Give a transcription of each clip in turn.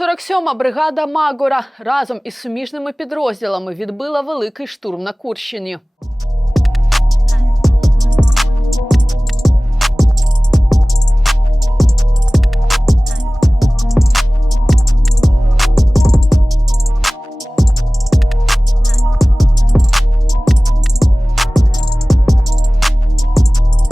47-ма бригада Магора разом із суміжними підрозділами відбила великий штурм на Курщині.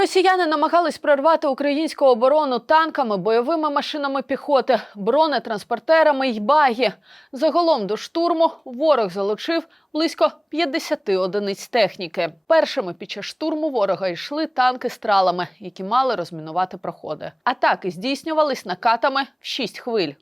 Росіяни намагались прорвати українську оборону танками, бойовими машинами піхоти, бронетранспортерами й багі. Загалом до штурму ворог залучив близько 50 одиниць техніки. Першими під час штурму ворога йшли танки з тралами, які мали розмінувати проходи. Атаки здійснювались накатами в 6 хвиль.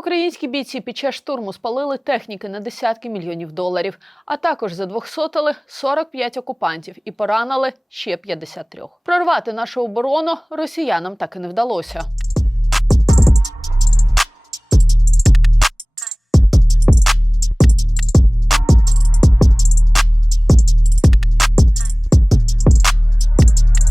Українські бійці під час штурму спалили техніки на десятки мільйонів доларів, а також задвохсотили 45 окупантів і поранили ще 53. Прорвати нашу оборону росіянам так і не вдалося.